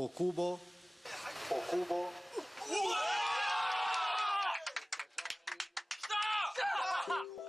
Okubo. Okubo. Okubo.